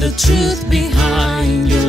the truth behind you.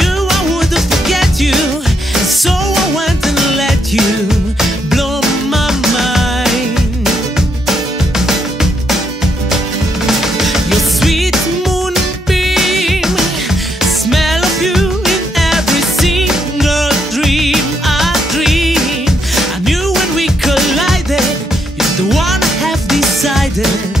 did.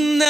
tonight.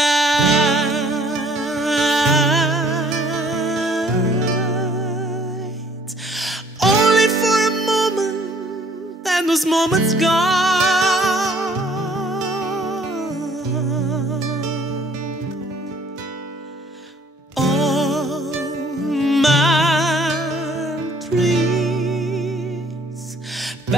Only for a moment, and those moments gone.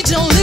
Jo Lisa,